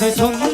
세상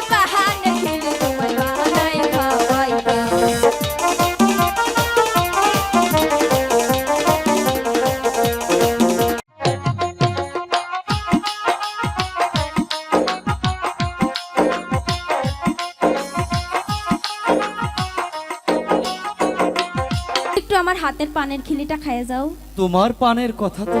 আমার হাতের পানের খিলিটা খাইয়ে যাও। তোমার পানের কথা তো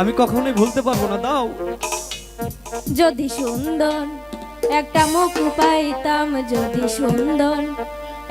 আমি কখনোই ভুলতে পারব না দাও। যদি সুন্দর একটা মুখ পাইতাম যদি সুন্দর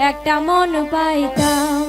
একটা মন পাইতাম।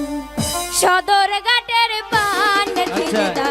সদর ঘাটের পান আচ্ছা। খিলিটা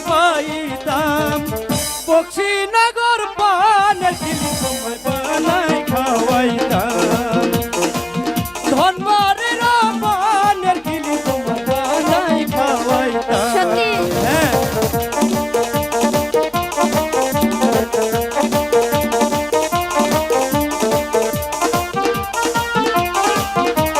পাইতাম। পক্ষী না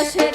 আসে